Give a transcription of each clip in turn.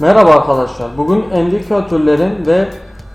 Merhaba arkadaşlar. Bugün endikatörlerin ve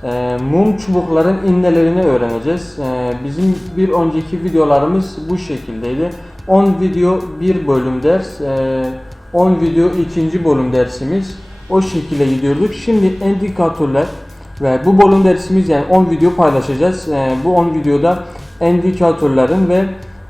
e, mum çubukların inlelerini öğreneceğiz. E, bizim bir önceki videolarımız bu şekildeydi. 10 video bir bölüm ders, e, 10 video ikinci bölüm dersimiz. O şekilde gidiyorduk. Şimdi endikatörler ve bu bölüm dersimiz yani 10 video paylaşacağız. E, bu 10 videoda endikatörlerin ve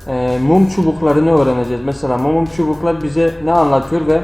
e, mum çubuklarını öğreneceğiz. Mesela mum çubuklar bize ne anlatıyor ve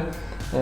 e,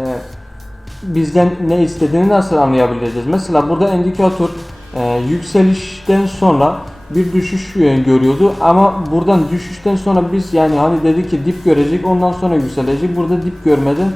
bizden ne istediğini nasıl anlayabileceğiz? Mesela burada indikatör e, yükselişten sonra bir düşüş görüyordu ama buradan düşüşten sonra biz yani hani dedi ki dip görecek ondan sonra yükselecek. Burada dip görmeden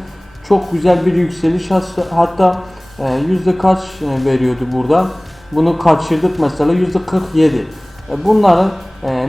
çok güzel bir yükseliş hatta, e, yüzde kaç e, veriyordu burada? Bunu kaçırdık mesela yüzde 47. E, Bunları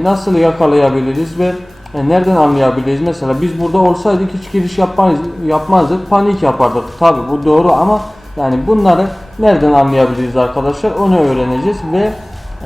nasıl yakalayabiliriz ve e, nereden anlayabiliriz? Mesela biz burada olsaydık hiç giriş yapmaz, yapmazdık, panik yapardık. Tabi bu doğru ama yani bunları nereden anlayabiliriz arkadaşlar? Onu öğreneceğiz ve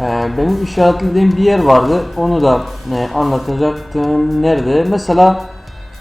e, benim işaretlediğim bir yer vardı. Onu da e, anlatacaktım. Nerede? Mesela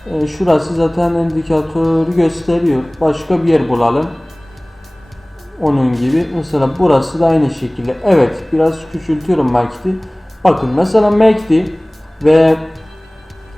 e, şurası zaten indikatörü gösteriyor. Başka bir yer bulalım. Onun gibi. Mesela burası da aynı şekilde. Evet biraz küçültüyorum MACD. Bakın mesela MACD ve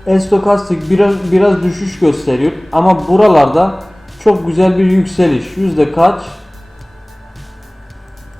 Estokastik biraz biraz düşüş gösteriyor ama buralarda çok güzel bir yükseliş. Yüzde kaç?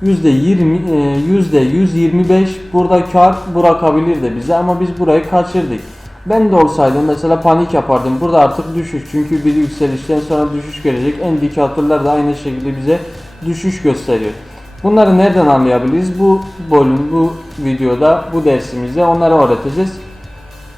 Yüzde 20, e, yüzde 125 burada kar bırakabilirdi bize ama biz burayı kaçırdık. Ben de olsaydım mesela panik yapardım. Burada artık düşüş çünkü bir yükselişten sonra düşüş gelecek. Endikatörler de aynı şekilde bize düşüş gösteriyor. Bunları nereden anlayabiliriz? Bu bölüm, bu videoda, bu dersimizde onları öğreteceğiz.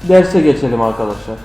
Derse geçelim arkadaşlar.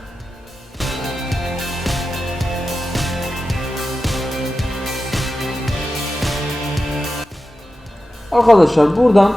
Arkadaşlar buradan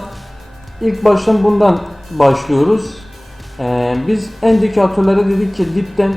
ilk baştan bundan başlıyoruz. Ee, biz indikatörlere dedik ki dipten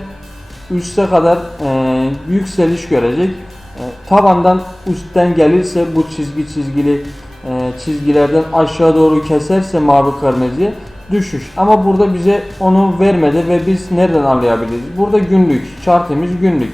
üste kadar e, yükseliş görecek. E, tavandan üstten gelirse bu çizgi çizgili e, çizgilerden aşağı doğru keserse mavi kırmızı düşüş. Ama burada bize onu vermedi ve biz nereden anlayabiliriz? Burada günlük, chartimiz günlük.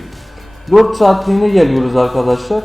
4 saatliğine geliyoruz arkadaşlar.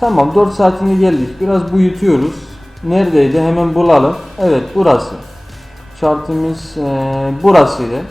Tamam 4 saatine geldik. Biraz büyütüyoruz. Neredeydi? Hemen bulalım. Evet burası. Chartimiz e, burasıydı.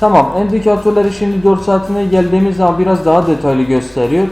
Tamam indikatörleri şimdi 4 saatine geldiğimiz zaman biraz daha detaylı gösteriyor.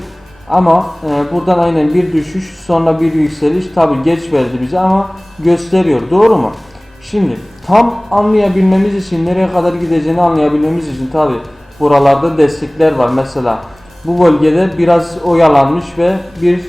Ama e, buradan aynen bir düşüş sonra bir yükseliş tabi geç verdi bize ama gösteriyor doğru mu? Şimdi tam anlayabilmemiz için nereye kadar gideceğini anlayabilmemiz için tabi buralarda destekler var. Mesela bu bölgede biraz oyalanmış ve bir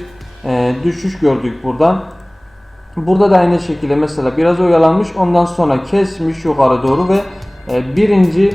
e, düşüş gördük buradan. Burada da aynı şekilde mesela biraz oyalanmış ondan sonra kesmiş yukarı doğru ve e, birinci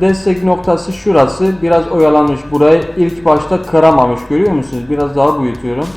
destek noktası şurası. Biraz oyalanmış burayı. İlk başta kıramamış. Görüyor musunuz? Biraz daha büyütüyorum.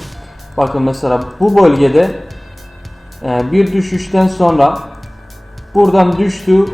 Bakın mesela bu bölgede e, bir düşüşten sonra buradan düştü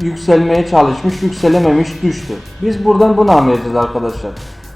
yükselmeye çalışmış yükselememiş düştü. Biz buradan bunu anlayacağız arkadaşlar.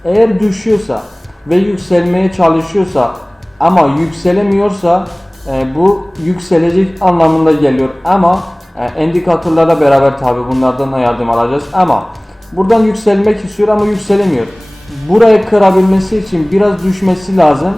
Eğer düşüyorsa ve yükselmeye çalışıyorsa ama yükselemiyorsa e, bu yükselecek anlamında geliyor. Ama e, indikatörlerle beraber tabi bunlardan da yardım alacağız ama buradan yükselmek istiyor ama yükselemiyor. Burayı kırabilmesi için biraz düşmesi lazım.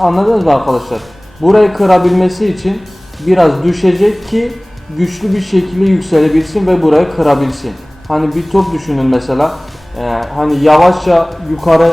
Anladınız mı arkadaşlar? Burayı kırabilmesi için biraz düşecek ki güçlü bir şekilde yükselebilsin ve burayı kırabilsin. Hani bir top düşünün mesela. E, hani yavaşça yukarı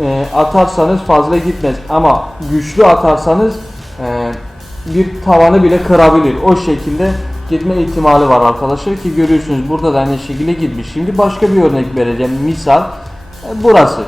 e, atarsanız fazla gitmez ama güçlü atarsanız e, bir tavanı bile kırabilir. O şekilde gitme ihtimali var arkadaşlar ki görüyorsunuz burada da aynı şekilde gitmiş. Şimdi başka bir örnek vereceğim. Misal e, burası.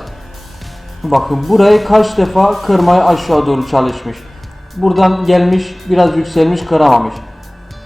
Bakın burayı kaç defa kırmaya aşağı doğru çalışmış. Buradan gelmiş biraz yükselmiş kıramamış.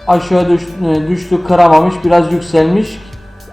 Aşağı düştü, e, düştü kıramamış biraz yükselmiş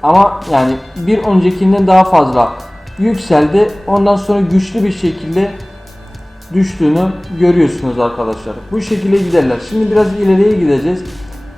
ama yani bir öncekinden daha fazla yükseldi. Ondan sonra güçlü bir şekilde düştüğünü görüyorsunuz arkadaşlar. Bu şekilde giderler. Şimdi biraz ileriye gideceğiz.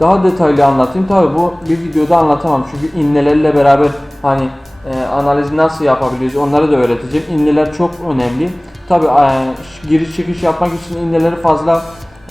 Daha detaylı anlatayım. Tabi bu bir videoda anlatamam. Çünkü innelerle beraber hani e, analiz nasıl yapabiliriz onları da öğreteceğim. İnneler çok önemli. Tabi e, giriş çıkış yapmak için inneleri fazla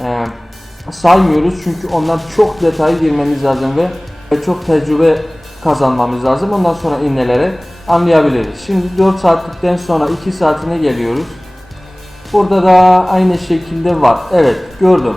e, saymıyoruz. Çünkü onlar çok detaylı girmemiz lazım ve çok tecrübe kazanmamız lazım. Ondan sonra innelere anlayabiliriz. Şimdi 4 saatlikten sonra 2 saatine geliyoruz. Burada da aynı şekilde var. Evet gördüm.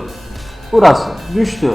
Burası düştü.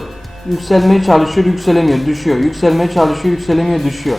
Yükselmeye çalışıyor, yükselemiyor, düşüyor. Yükselmeye çalışıyor, yükselemiyor, düşüyor.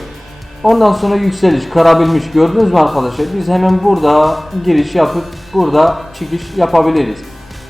Ondan sonra yükseliş kırabilmiş. Gördünüz mü arkadaşlar? Biz hemen burada giriş yapıp burada çıkış yapabiliriz.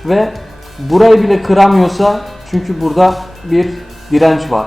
Ve burayı bile kıramıyorsa çünkü burada bir direnç var.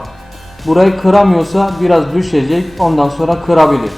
Burayı kıramıyorsa biraz düşecek. Ondan sonra kırabilir.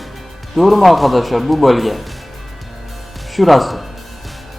Doğru mu arkadaşlar bu bölge? Şurası.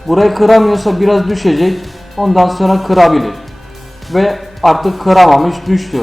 Burayı kıramıyorsa biraz düşecek. Ondan sonra kırabilir. Ve artık kıramamış düştü.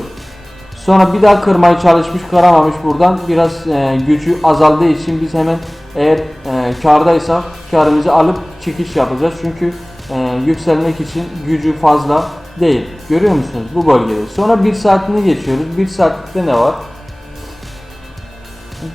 Sonra bir daha kırmaya çalışmış kıramamış buradan. Biraz e, gücü azaldığı için biz hemen eğer e, kardaysak karımızı alıp çıkış yapacağız. Çünkü e, yükselmek için gücü fazla değil. Görüyor musunuz bu bölgede? Sonra bir saatini geçiyoruz. Bir saatlikte ne var?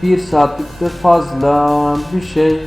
Bir saatlikte fazla bir şey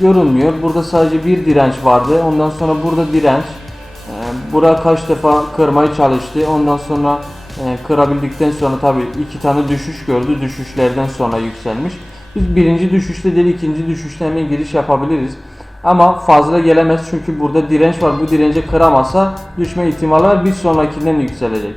görünmüyor. Burada sadece bir direnç vardı. Ondan sonra burada direnç. Ee, Bura kaç defa kırmaya çalıştı. Ondan sonra e, kırabildikten sonra tabi iki tane düşüş gördü. Düşüşlerden sonra yükselmiş. Biz birinci düşüşte değil ikinci düşüşte hemen giriş yapabiliriz. Ama fazla gelemez çünkü burada direnç var. Bu dirence kıramazsa düşme ihtimali var. Bir sonrakinden yükselecek.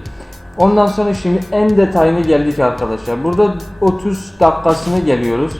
Ondan sonra şimdi en detayına geldik arkadaşlar. Burada 30 dakikasına geliyoruz.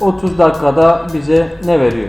30 dakikada bize ne veriyor?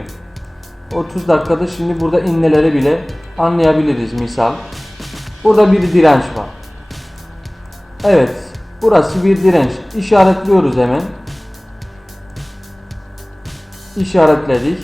30 dakikada şimdi burada inneleri bile anlayabiliriz misal. Burada bir direnç var. Evet, burası bir direnç. İşaretliyoruz hemen. İşaretledik.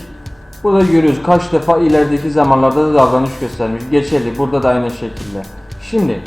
Burada görüyoruz kaç defa ilerideki zamanlarda da davranış göstermiş. Geçerli. Burada da aynı şekilde. Şimdi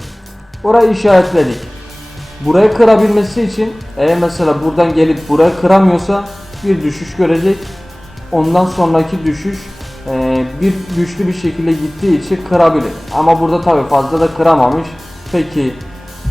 orayı işaretledik. Burayı kırabilmesi için eğer mesela buradan gelip burayı kıramıyorsa bir düşüş görecek. Ondan sonraki düşüş e, bir güçlü bir şekilde gittiği için kırabilir. Ama burada tabi fazla da kıramamış. Peki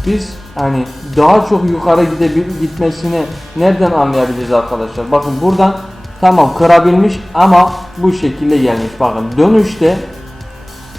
biz hani daha çok yukarı gidebil gitmesini nereden anlayabiliriz arkadaşlar? Bakın buradan tamam kırabilmiş ama bu şekilde gelmiş. Bakın dönüşte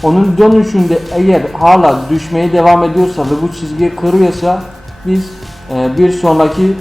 onun dönüşünde eğer hala düşmeye devam ediyorsa ve bu çizgiyi kırıyorsa biz e, bir sonraki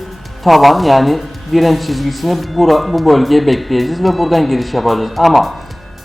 tavan yani direnç çizgisini bura, bu bölgeye bekleyeceğiz ve buradan giriş yapacağız. Ama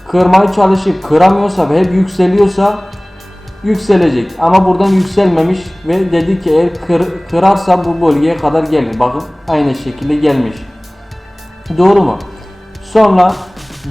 kırmaya çalışıp kıramıyorsa ve hep yükseliyorsa yükselecek. Ama buradan yükselmemiş ve dedi ki eğer kır, kırarsa bu bölgeye kadar gelir. Bakın aynı şekilde gelmiş. Doğru mu? Sonra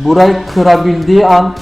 burayı kırabildiği an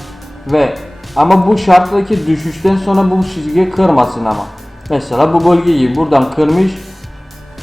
ve ama bu şarttaki düşüşten sonra bu çizgiyi kırmasın ama. Mesela bu bölgeyi buradan kırmış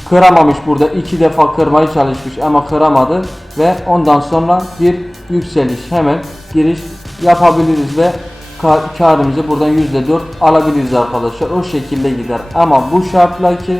kıramamış burada. İki defa kırmaya çalışmış ama kıramadı. Ve ondan sonra bir yükseliş. Hemen giriş yapabiliriz ve ka- karımızı buradan %4 alabiliriz arkadaşlar. O şekilde gider. Ama bu şartla ki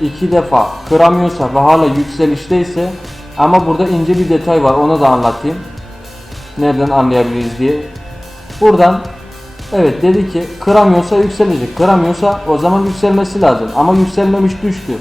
iki defa kıramıyorsa ve hala yükselişteyse ama burada ince bir detay var. Onu da anlatayım. Nereden anlayabiliriz diye. Buradan Evet dedi ki kıramıyorsa yükselecek. Kıramıyorsa o zaman yükselmesi lazım. Ama yükselmemiş düştü.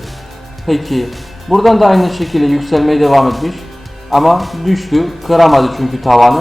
Peki buradan da aynı şekilde yükselmeye devam etmiş. Ama düştü. Kıramadı çünkü tavanı.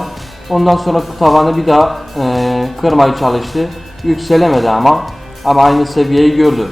Ondan sonra tavanı bir daha e, kırmaya çalıştı. Yükselemedi ama. Ama aynı seviyeyi gördü.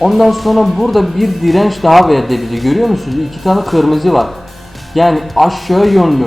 Ondan sonra burada bir direnç daha verdi bize. Görüyor musunuz? İki tane kırmızı var. Yani aşağı yönlü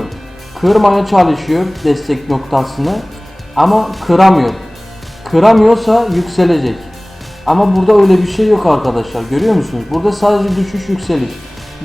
kırmaya çalışıyor destek noktasını ama kıramıyor. Kıramıyorsa yükselecek. Ama burada öyle bir şey yok arkadaşlar. Görüyor musunuz? Burada sadece düşüş yükseliş.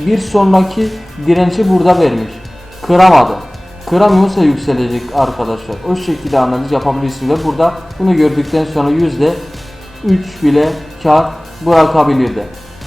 Bir sonraki direnci burada vermiş. Kıramadı. Kıramıyorsa yükselecek arkadaşlar. O şekilde analiz yapabilirsiniz ve burada bunu gördükten sonra yüzde 3 bile kar bırakabilirdi.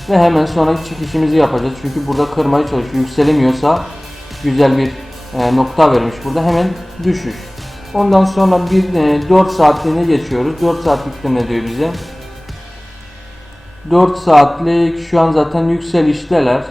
Ve hemen sonra çıkışımızı yapacağız. Çünkü burada kırmaya çalışıyor. Yükselemiyorsa güzel bir e, nokta vermiş burada. Hemen düşüş. Ondan sonra bir e, 4 saatliğine geçiyoruz. 4 saatlikte ne diyor bize? 4 saatlik şu an zaten yükselişteler.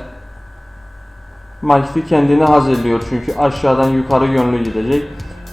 MACD kendini hazırlıyor çünkü aşağıdan yukarı yönlü gidecek.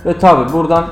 Ve tabi buradan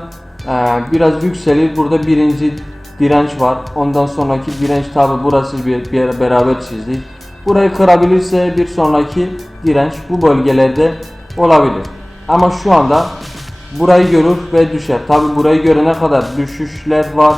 e, biraz yükselir. Burada birinci direnç var. Ondan sonraki direnç tabi burası bir, bir beraber çizdik. Burayı kırabilirse bir sonraki direnç bu bölgelerde olabilir. Ama şu anda burayı görür ve düşer. Tabi burayı görene kadar düşüşler var.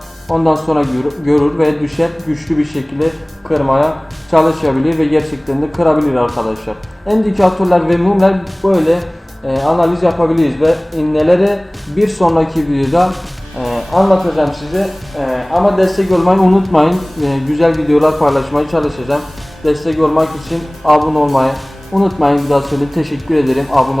Ondan sonra gör- görür ve düşer güçlü bir şekilde kırmaya çalışabilir ve gerçekten de kırabilir arkadaşlar. Endikatörler ve mumlar böyle e, analiz yapabiliriz ve neleri bir sonraki videoda e, anlatacağım size. E, ama destek olmayı unutmayın. E, güzel videolar paylaşmaya çalışacağım. Destek olmak için abone olmayı unutmayın. Bir daha söyleyeyim. Teşekkür ederim abone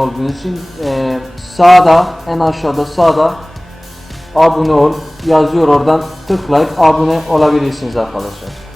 olduğunuz için. E, sağda en aşağıda sağda abone ol yazıyor oradan tıklayıp abone olabilirsiniz arkadaşlar.